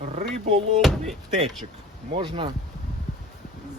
риболовний течик. Можна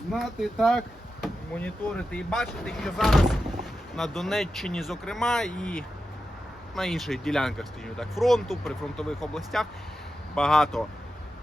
знати так, моніторити і бачити, що зараз на Донеччині, зокрема, і на інших ділянках скажімо так, фронту, при фронтових областях багато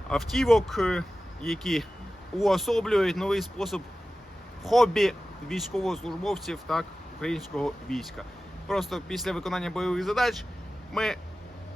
автівок, е, які уособлюють новий спосіб хобі військовослужбовців так, українського війська. Просто після виконання бойових задач ми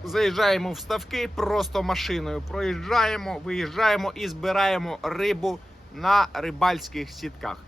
заїжджаємо в ставки просто машиною, проїжджаємо, виїжджаємо і збираємо рибу на рибальських сітках.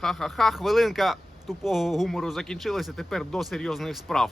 Ха-ха-ха, хвилинка тупого гумору закінчилася. Тепер до серйозних справ.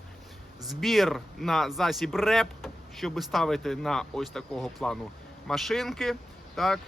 Збір на засіб РЕП, щоб ставити на ось такого плану машинки. Так,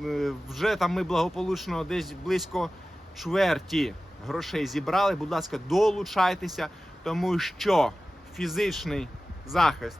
Е, вже там ми благополучно десь близько чверті грошей зібрали. Будь ласка, долучайтеся, тому що фізичний захист,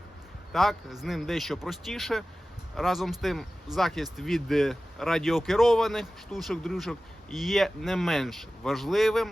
так, з ним дещо простіше. Разом з тим, захист від е, радіокерованих штучок-дрючок є не менш важливим.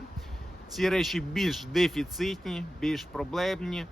Ці речі більш дефіцитні, більш проблемні.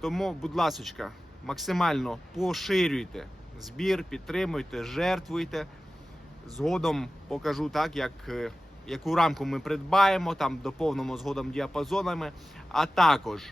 Тому, будь ласка, максимально поширюйте збір, підтримуйте, жертвуйте. Згодом покажу так, як, е, яку рамку ми придбаємо, там доповнимо згодом діапазонами, а також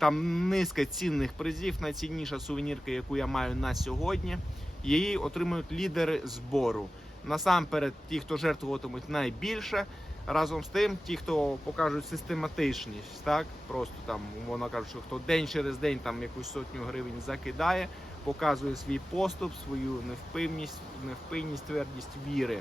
там низка цінних призів, найцінніша сувенірка, яку я маю на сьогодні. Її отримують лідери збору. Насамперед, ті, хто жертвуватимуть найбільше. Разом з тим, ті, хто покажуть систематичність, так просто там умовно кажучи, хто день через день там якусь сотню гривень закидає, показує свій поступ, свою невпинність, невпинність, твердість віри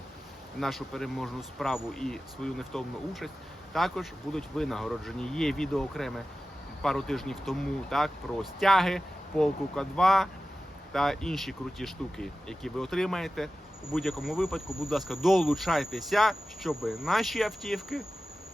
в нашу переможну справу і свою невтомну участь, також будуть винагороджені. Є відео окреме пару тижнів тому, так про стяги, полку К2 та інші круті штуки, які ви отримаєте. У будь-якому випадку, будь ласка, долучайтеся, щоб наші автівки,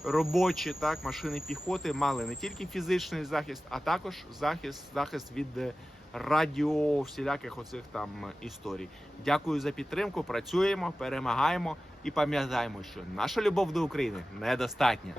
робочі, так, машини піхоти мали не тільки фізичний захист, а також захист, захист від е, радіо всіляких оцих там історій. Дякую за підтримку. Працюємо, перемагаємо і пам'ятаємо, що наша любов до України недостатня.